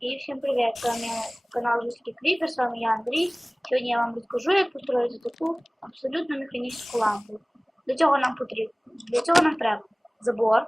И всем привет, с вами канал Русский Крипер, с вами я Андрей. Сегодня я вам расскажу, як построїти таку абсолютно механічну лампу. Для цього нам потрібно, для цього нам треба забор,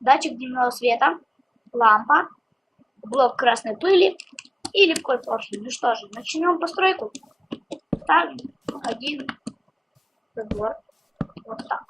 датчик дневного света, лампа, блок красной пыли и липкой поршень. Ну что же, начнем постройку. Ставим один забор, вот так.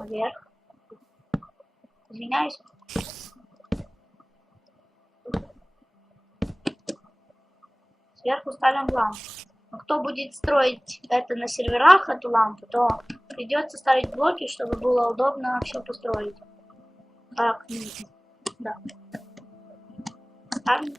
Наверх. Извиняюсь. Сверху ставим лампу. Но кто будет строить это на серверах, эту лампу, то придется ставить блоки, чтобы было удобно все построить. Так, да. Ставим.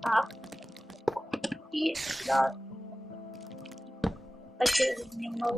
Так. И, да. Так, немного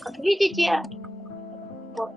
как видите, вот,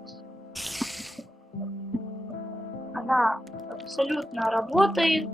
она абсолютно работает.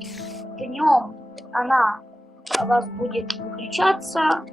Днем она у вас будет выключаться.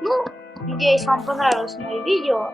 Ну, надеюсь, вам понравилось мое видео.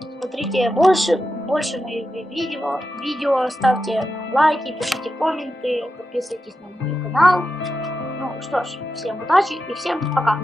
Смотрите больше, больше моих видео, видео, ставьте лайки, пишите комменты, подписывайтесь на мой канал. Ну что ж, всем удачи и всем пока.